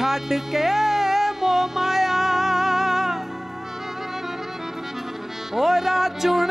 ਛੱਡ ਕੇ ਮੋਹ ਮਾਇਆ। ਓ ਰਾਜੁਣ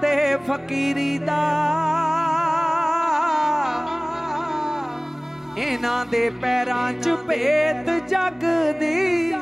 ਦੇ ਫਕੀਰੀ ਦਾ। ਇਹਨਾਂ ਦੇ ਪੈਰਾਂ 'ਚ ਭੇਤ ਜਗ ਦੀ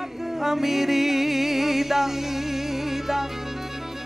ਅਮੀਰੀ ਦਾ।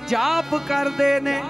ਜਾਪ ਕਰਦੇ ਨੇ।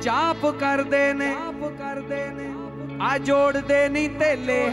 ਜਾਪ ਕਰਦੇ ਨੇ। ਕਰਦੇ ਨੇ ਆ ਜੋੜਦੇ ਨਹੀਂ ਤੇਲੇ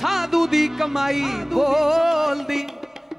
ਸਾਧੂ ਦੀ ਕਮਾਈ ਬੋਲਦੀ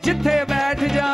ਜਿੱਥੇ ਬੈਠ ਜਾ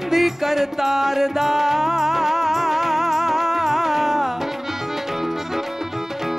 ਹੁੰਦੀ ਕਰਤਾਰ ਦਾ।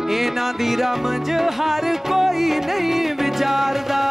ਇਹਨਾਂ ਦੀ ਰਮਜ ਹਰ ਕੋਈ ਨਹੀਂ ਵਿਚਾਰਦਾ।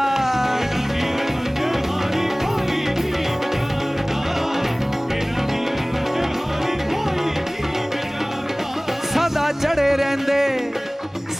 ਸਦਾ ਚੜੇ ਰਹਿੰਦੇ,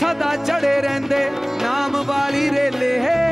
ਸਦਾ ਚੜੇ ਰਹਿੰਦੇ, ਨਾਮ ਵਾਲੀ ਰੇਲੇ ਹੈ।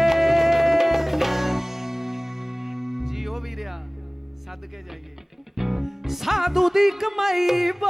ਸੱਦ ਜਾਈਏ। ਸਾਧੂ ਦੀ ਕਮਾਈ ਬੋ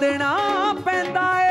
ਦੇਣਾ ਪੈਂਦਾ ਏ।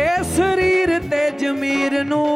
ਇਹ ਸਰੀਰ ਤੇ ਜ਼ਮੀਰ ਨੂੰ,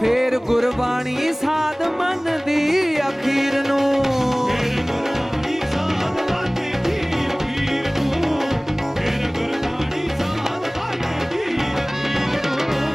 ਫੇਰ ਗੁਰਬਾਣੀ ਸਾਧ ਮਨ ਦੀ ਅਖੀਰ ਨੂੰ।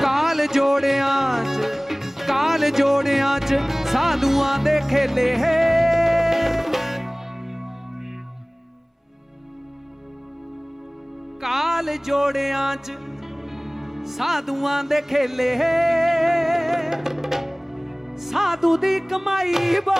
ਕਾਲ ਜੋੜਿਆਂ ਚ, ਕਾਲ ਜੋੜਿਆਂ ਚ ਸਾਧੂਆਂ ਦੇ ਖੇਲੇ ਹੈ। ਕਾਲ ਜੋੜਿਆਂ ਚ ਸਾਧੂਆਂ ਦੇ ਖੇਲੇ। ਸਾਧੂ ਦੀ ਕਮਾਈ ਬੋ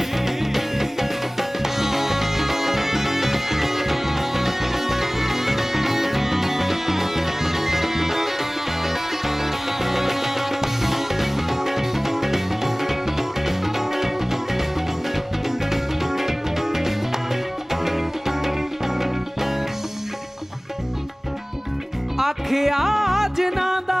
ਆਖਿਆ ਜਿਨ੍ਹਾਂ ਦਾ।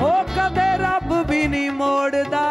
ਉਹ ਕਦੇ ਰੱਬ ਵੀ ਨਹੀਂ ਮੋੜਦਾ।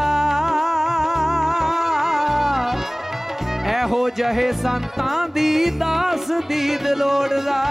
ਇਹੋ ਜਿਹੇ ਸੰਤਾਂ ਦੀ ਦਾਸ ਦੀਦ ਲੋੜਦਾ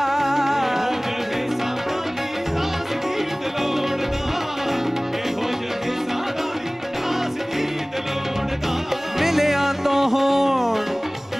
ਮਿਲਿਆਂ ਤੋਂ ਹੋਣ,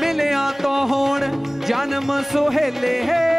ਮਿਲਿਆਂ ਤੋਂ ਹੋਣ ਜਨਮ ਸੁਹੇਲੇ। ਮਿਲਿਆ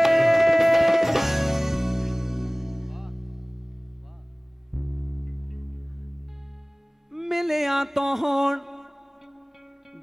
ਤੋਂ ਹੋਣ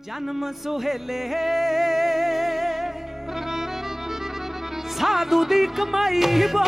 ਜਨਮ ਸੁਹੇਲੇ। ਸਾਧੂ ਦੀ ਕਮਾਈ ਬੋ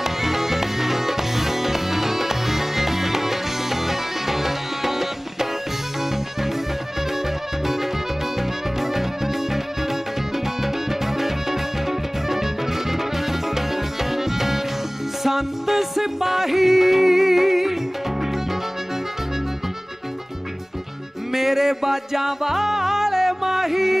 ਨਗਰਾਂ ਵਾਲੇ ਮਾਹੀ।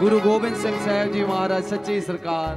ਗੁਰੂ ਗੋਬਿੰਦ ਸਿੰਘ ਸਾਹਿਬ ਜੀ ਮਹਾਰਾਜ, ਸੱਚੀ ਸਰਕਾਰ।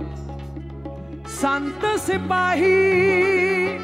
ਸੰਤ ਸਿਪਾਹੀ।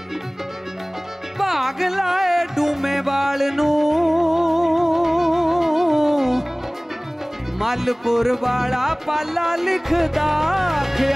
ਭਾਗ ਲਾਏ ਡੂਮੇ ਵਾਲ ਨੂੰ। ਮਲਪੁਰ ਵਾਲਾ ਪਾਲਾ ਲਿਖਦਾ ਖਿਆਲ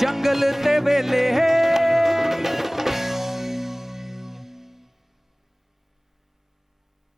ਜੰਗਲ ਤੇ ਵੇਲੇ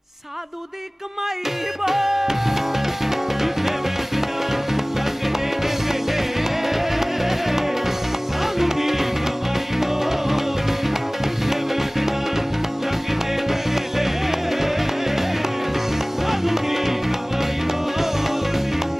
ਸਾਧੂ ਦੀ ਕਮਾਈ ਬੋ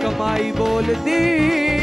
ਕਮਾਈ ਬੋਲਦੀ।